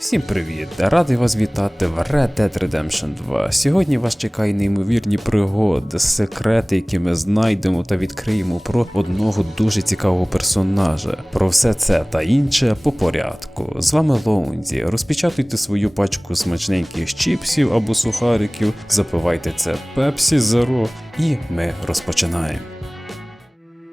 Всім привіт! Радий вас вітати в Red Dead Redemption 2. Сьогодні вас чекає неймовірні пригоди, секрети, які ми знайдемо та відкриємо про одного дуже цікавого персонажа. Про все це та інше по порядку. З вами Лоунзі. Розпечатуйте свою пачку смачненьких чіпсів або сухариків, запивайте це Pepsi Zero і ми розпочинаємо.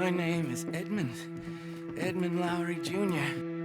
My name is Edmund. Edmund Lowry Jr.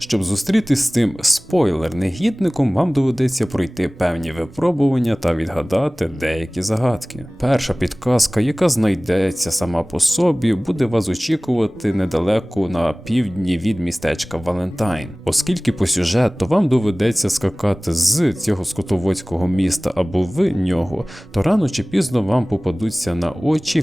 Щоб зустрітись з цим спойлер-негідником, вам доведеться пройти певні випробування та відгадати деякі загадки. Перша підказка, яка знайдеться сама по собі, буде вас очікувати недалеко на півдні від містечка Валентайн. Оскільки по сюжету вам доведеться скакати з цього скотоводського міста або в нього, то рано чи пізно вам попадуться на очі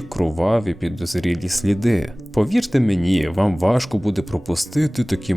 кроваві підозрілі сліди. Повірте мені, вам важко буде пропустити такі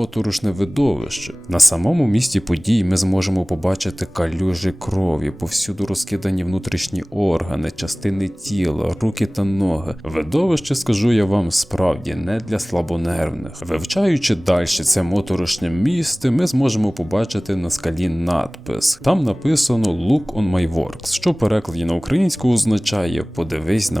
моторошне видовище. На самому місці подій ми зможемо побачити калюжі крові, повсюду розкидані внутрішні органи, частини тіла, руки та ноги. Видовище, скажу я вам, справді не для слабонервних. Вивчаючи далі це моторошне місце, ми зможемо побачити на скалі надпис. Там написано Look on my works, що перекладі на українську означає Подивись на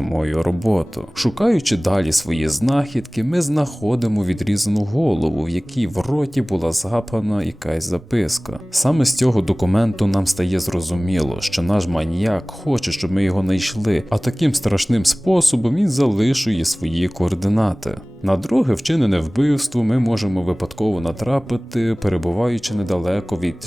мою роботу. Шукаючи далі свої знахідки, ми знаходимо відрізану голову, в якій в роті була згапана якась записка. Саме з цього документу нам стає зрозуміло, що наш маніяк хоче, щоб ми його знайшли, а таким страшним способом він залишує свої координати. На друге вчинене вбивство ми можемо випадково натрапити, перебуваючи недалеко від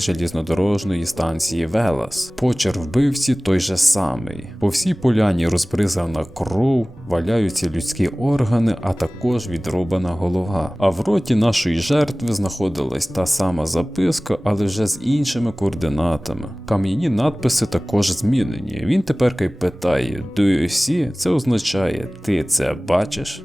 желізнодорожної станції Велас. Почер вбивці той же самий. По всій поляні розбризана кров, валяються людські органи, а також відрубана голова. А в роті нашої жертви знаходилась та сама записка, але вже з іншими координатами. Кам'яні надписи також змінені. Він тепер питає: Do you see? Це означає ти це бачиш?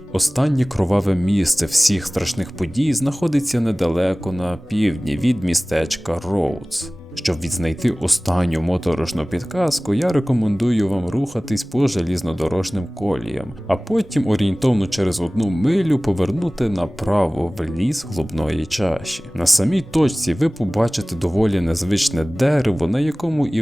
Останнє кроваве місце всіх страшних подій знаходиться недалеко на півдні від містечка Роудс. Щоб відзнайти останню моторошну підказку, я рекомендую вам рухатись по желізнодорожним коліям, а потім орієнтовно через одну милю повернути направо в ліс глубної чаші. На самій точці ви побачите доволі незвичне дерево, на якому і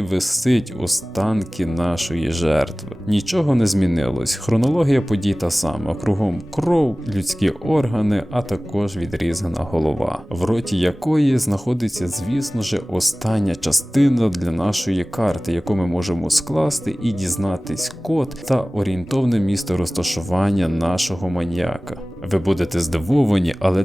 висить останки нашої жертви. Нічого не змінилось. Хронологія подій та сама: кругом кров, людські органи, а також відрізана голова, в роті якої знаходиться, звісно ж, остання частина для нашої карти, яку ми можемо скласти і дізнатись код та орієнтовне місце розташування нашого маніяка. Ви будете здивовані, але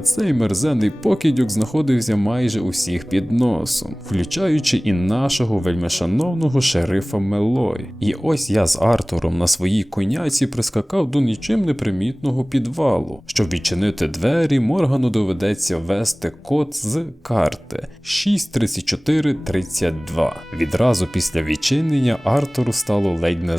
цей мерзенний покидьок знаходився майже усіх під носом, включаючи і нашого вельмишановного шерифа Мелой. І ось я з Артуром на своїй коняці прискакав до нічим непримітного підвалу. Щоб відчинити двері, Моргану доведеться ввести код з карти 63432. Відразу після відчинення Артуру стало ледь не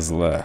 зле.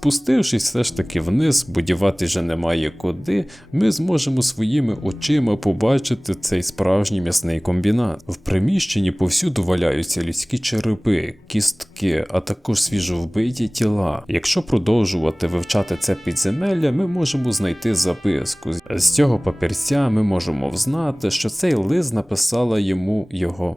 Спустившись все ж таки вниз, бо дівати вже немає куди, ми зможемо своїми очима побачити цей справжній м'ясний комбінат. В приміщенні повсюду валяються людські черепи, кістки, а також свіжовбиті тіла. Якщо продовжувати вивчати це підземелля, ми можемо знайти записку. З цього папірця ми можемо взнати, що цей лист написала йому його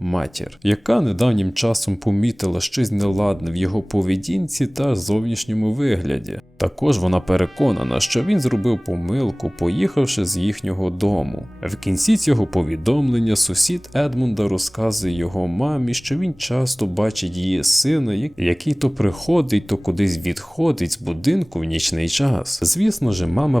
матір, яка недавнім часом помітила щось неладне в його поведінці та зовнішньому вигляді вигляді. Також вона переконана, що він зробив помилку, поїхавши з їхнього дому. В кінці цього повідомлення сусід Едмунда розказує його мамі, що він часто бачить її сина, який то приходить, то кудись відходить з будинку в нічний час. Звісно ж, мама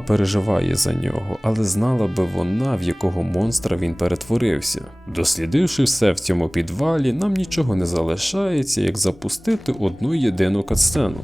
переживає за нього, але знала би вона, в якого монстра він перетворився. Дослідивши все в цьому підвалі, нам нічого не залишається, як запустити одну єдину катсцену.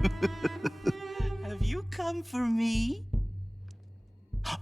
Have you come for me?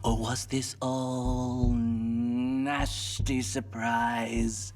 Or was this all nasty surprise?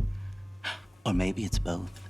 Or maybe it's both.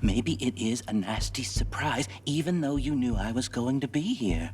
Maybe it is a nasty surprise, even though you knew I was going to be here.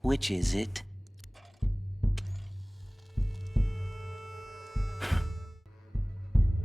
Which is it?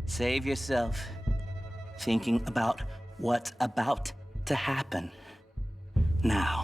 Save yourself thinking about what's about to happen. Now,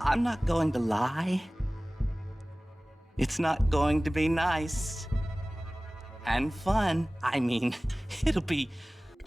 I'm not going to lie. It's not going to be nice and fun. I mean, it'll be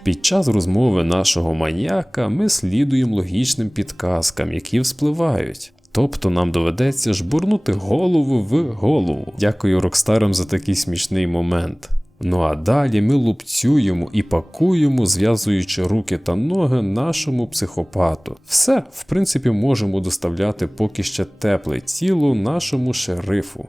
Під час розмови нашого маніяка ми слідуємо логічним підказкам, які вспливають. Тобто нам доведеться жбурнути голову в голову. Дякую Рокстарам за такий смішний момент. Ну а далі ми лупцюємо і пакуємо, зв'язуючи руки та ноги нашому психопату. Все, в принципі, можемо доставляти поки ще тепле тіло нашому шерифу.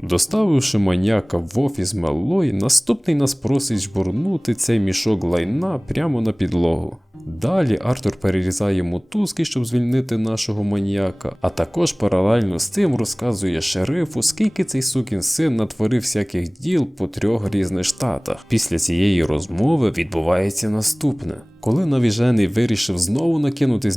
Доставивши маньяка в офіс Меллой, наступний нас просить жбурнути цей мішок лайна прямо на підлогу. Далі Артур перерізає мотузки, щоб звільнити нашого маніяка, а також паралельно з цим розказує шерифу, скільки цей сукін син натворив всяких діл по трьох різних штатах. Після цієї розмови відбувається наступне. Коли навіжений вирішив знову накинутись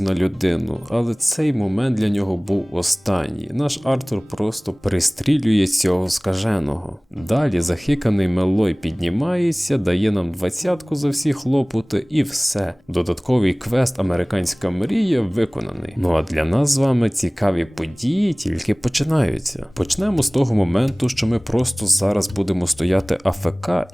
на людину, але цей момент для нього був останній. Наш Артур просто пристрілює цього скаженого. Далі захиканий Мелой піднімається, дає нам двадцятку за всі хлопоти і все. Додатковий квест Американська мрія виконаний. Ну а для нас з вами цікаві події тільки починаються. Почнемо з того моменту, що ми просто зараз будемо стояти АФК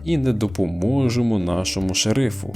і не допоможемо нашому шерифу.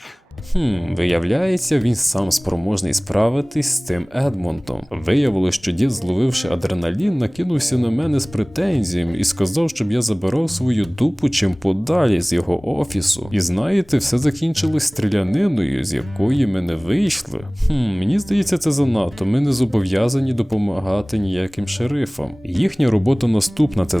Хм, виявляється, він сам спроможний справитись з цим Едмонтом. Виявилось, що дід, зловивши адреналін, накинувся на мене з претензіями і сказав, щоб я забирав свою дупу чим подалі з його офісу. І знаєте, все закінчилось стріляниною, з якої ми не вийшли. Хм, мені здається, це занадто. Ми не зобов'язані допомагати ніяким шерифам. Їхня робота наступна це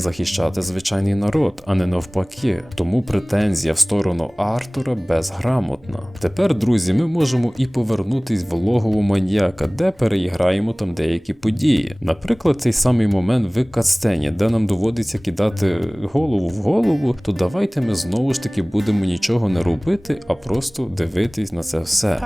захищати звичайний народ, а не навпаки. Тому претензія в сторону Артура безграмотна. Тепер, друзі, ми можемо і повернутись в логово маньяка, де переіграємо там деякі події. Наприклад, цей самий момент в катсцені, де нам доводиться кидати голову в голову, то давайте ми знову ж таки будемо нічого не робити, а просто дивитись на це все.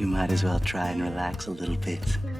You might as well try and relax a little bit.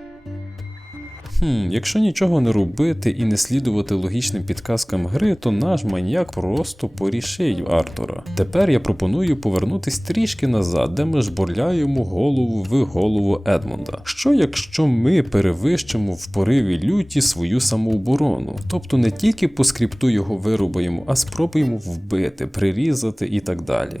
Хм, якщо нічого не робити і не слідувати логічним підказкам гри, то наш маньяк просто порішив Артура. Тепер я пропоную повернутись трішки назад, де ми жбурляємо голову в голову Едмонда. Що якщо ми перевищимо в пориві люті свою самооборону? Тобто не тільки по скрипту його вирубаємо, а спробуємо вбити, прирізати і так далі.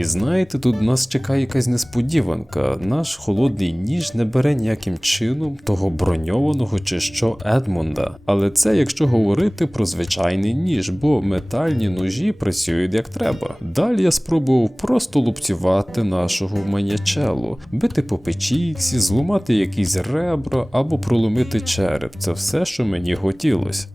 І знаєте, тут нас чекає якась несподіванка. Наш холодний ніж не бере ніяким чином того броньованого чи що Едмонда. Але це якщо говорити про звичайний ніж, бо метальні ножі працюють як треба. Далі я спробував просто лупцювати нашого манячелу, бити по печійці, зламати якісь ребра або проломити череп. Це все, що мені хотілося.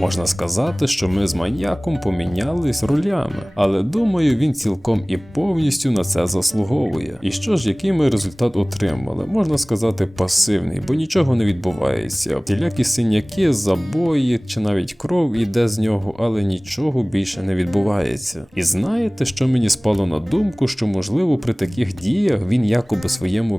Можна сказати, що ми з маньяком помінялись ролями, але думаю, він цілком і повністю на це заслуговує. І що ж, який ми результат отримали? Можна сказати, пасивний, бо нічого не відбувається. Тілякі синяки, забої чи навіть кров іде з нього, але нічого більше не відбувається. І знаєте, що мені спало на думку, що можливо при таких діях він якоби своєму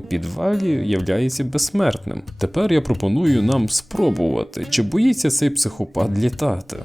підвалі являється безсмертним. Тепер я пропоную нам спробувати, чи боїться цей психопат літати.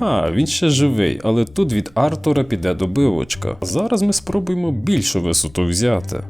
Ха, він ще живий, але тут від Артура піде добивочка. Зараз ми спробуємо більшу висоту взяти.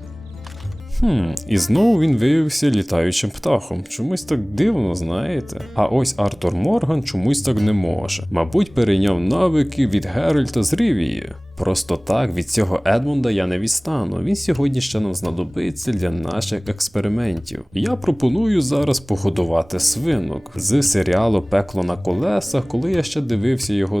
Хм, і знову він виявився літаючим птахом. Чомусь так дивно, знаєте. А ось Артур Морган чомусь так не може. Мабуть, перейняв навики від Геральта з Рівії. Просто так від цього Едмунда я не відстану. Він сьогодні ще нам знадобиться для наших експериментів. Я пропоную зараз погодувати свинок з серіалу Пекло на колесах. Коли я ще дивився його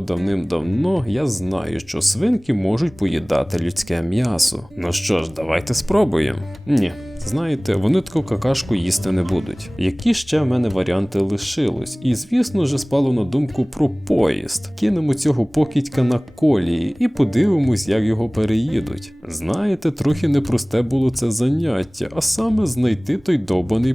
давним-давно, я знаю, що свинки можуть поїдати людське м'ясо. Ну що ж, давайте спробуємо. Ні. Знаєте, вони таку какашку їсти не будуть. Які ще в мене варіанти лишилось? І звісно ж спало на думку про поїзд. Кинемо цього покидька на колії і подивимось, як його переїдуть. Знаєте, трохи непросте було це заняття, а саме знайти той довбаний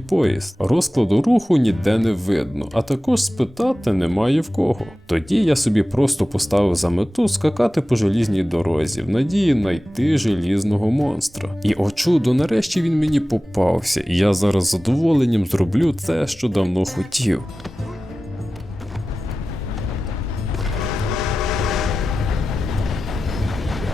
поїзд. Розкладу руху ніде не видно, а також спитати немає в кого. Тоді я собі просто поставив за мету скакати по желізній дорозі, в надії знайти желізного монстра. І о чудо, нарешті він мені попався, і я зараз задоволенням зроблю те, що давно хотів.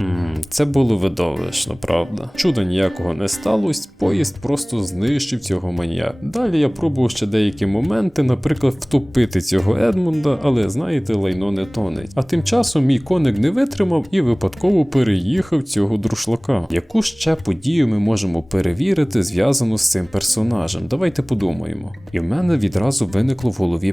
М, Це було видовищно, правда. Чуда ніякого не сталося, поїзд просто знищив цього маніяка. Далі я пробував ще деякі моменти, наприклад, втопити цього Едмунда, але знаєте, лайно не тонеть. А тим часом мій коник не витримав і випадково переїхав цього друшлака. Яку ще подію ми можемо перевірити, зв'язану з цим персонажем? Давайте подумаємо. І в мене відразу виникло в голові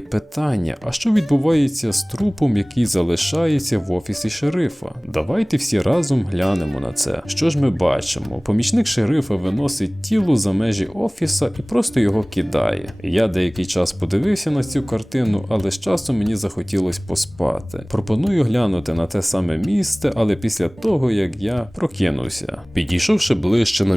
питання: а що відбувається з трупом, який залишається в офісі шерифа? Давайте всі разом глянемо на це. Що ж ми бачимо? Помічник шерифа виносить тіло за межі офіса і просто його кидає. Я деякий час подивився на цю картину, але з часом мені захотілося поспати. Пропоную глянути на те саме місце, але після того як я прокинувся. Підійшовши ближче на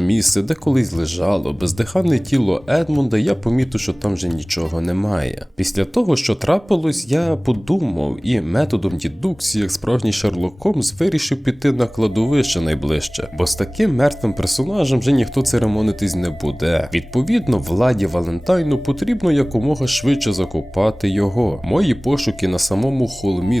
місце, де колись лежало бездиханне тіло Едмунда, я помітив, що там вже нічого немає. Після того, що трапилось, я подумав і методом дедукції, як справжній Шерлок Холмс, вирішив піти на кладовище найближче, бо з таким мертвим персонажем вже ніхто церемонитись не буде. Відповідно, владі Валентайну потрібно якомога швидше закопати його. Мої пошуки на самому холмі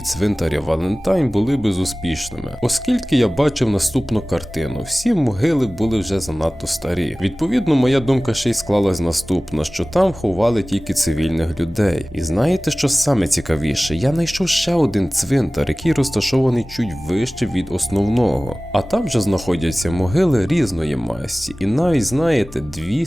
цвинтаря Валентайн були безуспішними, оскільки я бачив наступну картину. Всі могили були вже занадто старі. Відповідно, моя думка ще й склалась наступна, що там ховали тільки цивільних людей. І знаєте, що саме цікавіше? Я знайшов ще один цвинтар, який розташований чуть вище від основного. А там вже знаходяться могили різної масті, і навіть знаєте, дві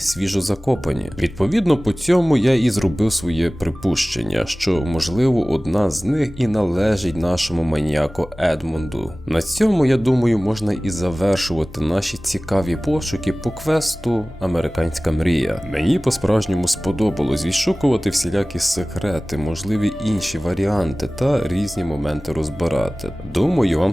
свіжозакопані. Відповідно, по цьому я і зробив своє припущення, що можливо одна з них і належить нашому маніяку Едмунду. На цьому, я думаю, можна і завершувати наші цікаві пошуки по квесту Американська мрія. Мені по-справжньому сподобалось відшукувати всілякі секрети, можливі інші варіанти та різні моменти розбирати. Думаю, вам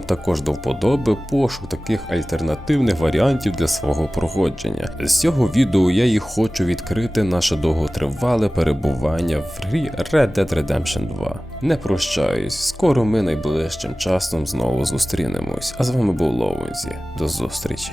також до вподоби пошук таких альтернативних варіантів для свого проходження. З цього відео я і хочу відкрити наше довготривале перебування в грі Red Dead Redemption 2. Не прощаюсь, скоро ми найближчим часом знову зустрінемось. А з вами був Лоунзі. До зустрічі.